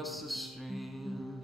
across the stream.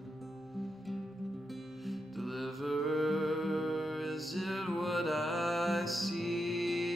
Deliverer, is it what I see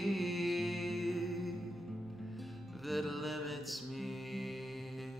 that limits me?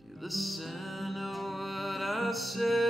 Do you listen to what I say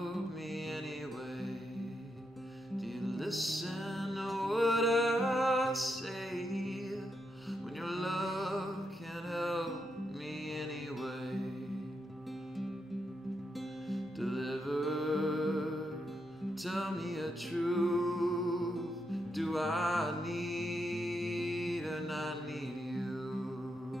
tell me a truth. Do I need or not need you?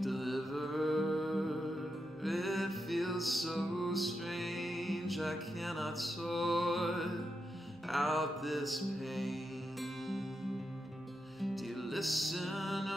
Deliverer, it feels so strange. I cannot sort out this pain. Do you listen